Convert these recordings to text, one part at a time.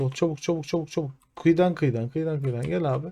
Ol, Çabuk çabuk çabuk çabuk. Kıyıdan kıyıdan kıyıdan kıyıdan gel abi.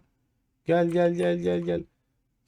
Gel gel gel gel gel.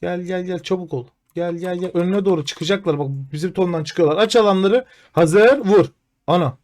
Gel gel gel çabuk ol. Gel gel gel. Önüne doğru çıkacaklar. Bak bizim tondan çıkıyorlar. Aç alanları. Hazır. Vur. Ana.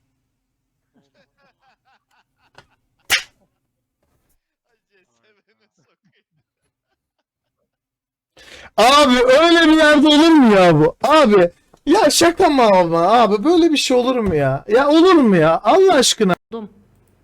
Abi öyle bir yerde olur mu ya bu? Abi ya şaka mı ama abi böyle bir şey olur mu ya? Ya olur mu ya? Allah aşkına.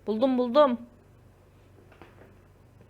Buldum. Buldum.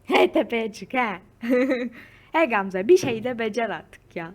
Hey tepeye çık he. he Gamze bir şey de becer artık ya.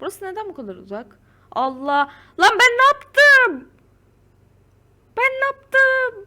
Burası neden bu kadar uzak? Allah. Lan ben ne yaptım? Ben ne yaptım?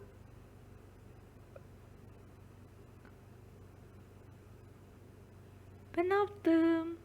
Ben ne yaptım?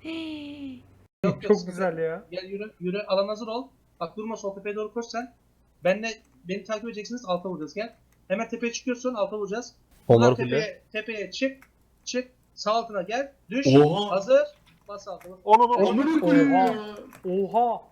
Hey. Yok, Çok güzel ya. Gel yürü, yürü. Alan hazır ol. Bak durma sol tepeye doğru koş sen. Benle beni takip edeceksiniz. Alta vuracağız gel. Hemen tepeye çıkıyorsun. Alta vuracağız. Onlar tepeye, tepeye çık. Çık. Sağ altına gel. Düş. Oha. Hazır. Bas altına. Onu Oha. Oha.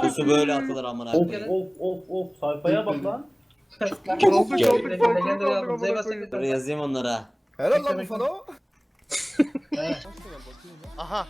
Kusu böyle atılır amına Of koyayım. of of of sayfaya bak lan. Legendary aldım. kaldık Zeyba amına sekreter. koyayım. Dur yazayım onlara. Helal lan Buffalo. Aha.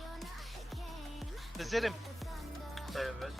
Ezerim. Evet.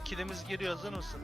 İkilimiz geliyor hazır mısın?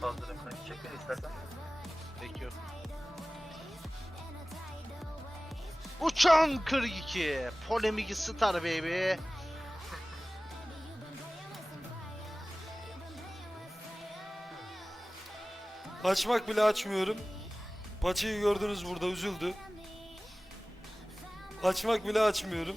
Hazırım ben. Çek beni istersen. Peki yok. Uçan 42. Polemik star baby. Açmak bile açmıyorum. Paçayı gördünüz burada üzüldü. Açmak bile açmıyorum.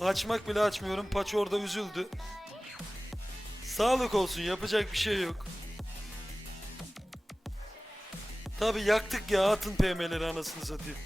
Açmak bile açmıyorum. Paça orada üzüldü. Sağlık olsun yapacak bir şey yok. Tabi yaktık ya atın PM'leri anasını satayım.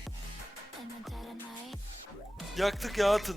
Yaktık ya atın.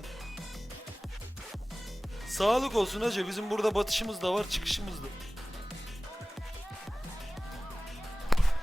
Sağlık olsun hacı bizim burada batışımız da var çıkışımız da.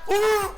Oh!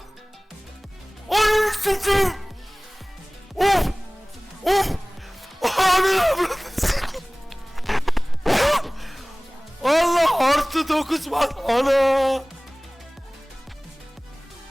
Ay sıçım! Var. Ana!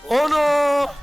Ana!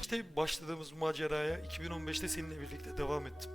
İşte başladığımız maceraya 2015'te seninle birlikte devam ettim.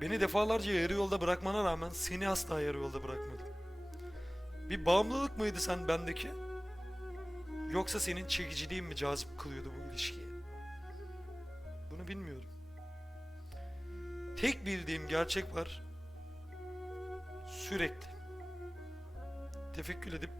Beni defalarca yarı yolda bırakmana rağmen seni asla yarı yolda bırakmadım. Bir bağımlılık mıydı sen bendeki? Yoksa senin çekiciliğin mi cazip kılıyordu bu ilişkiyi? Bunu bilmiyorum. Tek bildiğim gerçek var. Sürekli. Tefekkür edip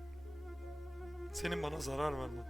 senin bana zarar vermen.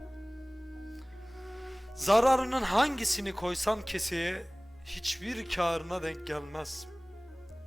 Zararının hangisini koysam keseye hiçbir karına denk gelmez.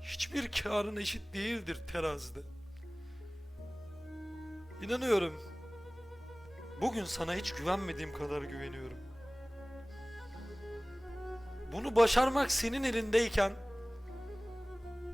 Hiçbir karın eşit değildir terazide. İnanıyorum. Bugün sana hiç güvenmediğim kadar güveniyorum. Bunu başarmak senin elindeyken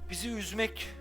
bizi üzmek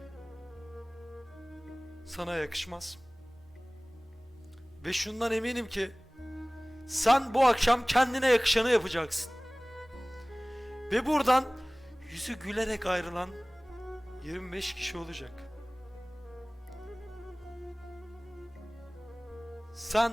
sana yakışmaz. Ve şundan eminim ki sen bu akşam kendine yakışanı yapacaksın. Ve buradan yüzü gülerek ayrılan 25 kişi olacak. Sen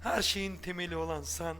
her şeyin temeli olan sen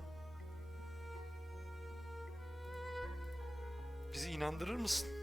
bizi inandırır mısın?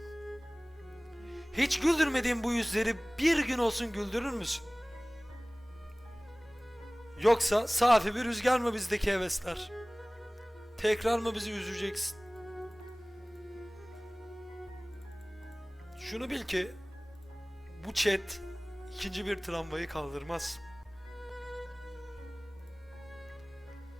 Hiç güldürmediğin bu yüzleri bir gün olsun güldürür müsün? Yoksa safi bir rüzgar mı bizdeki hevesler? Tekrar mı bizi üzeceksin? Şunu bil ki bu chat ikinci bir tramvayı kaldırmaz.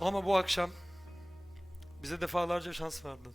Ama bu akşam bize defalarca şans verdin.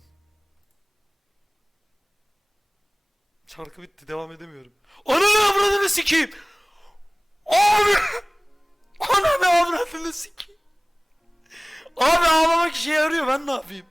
Şarkı bitti devam edemiyorum. Ananı avradını sikeyim. Abi. Ananı avradını sikeyim. Abi ağlamak işe yarıyor ben ne yapayım?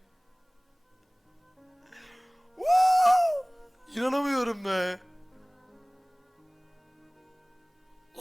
Woo! İnanamıyorum be.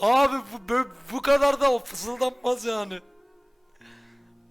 Abi bu, bu, bu kadar da fısıldanmaz yani.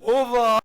Ova.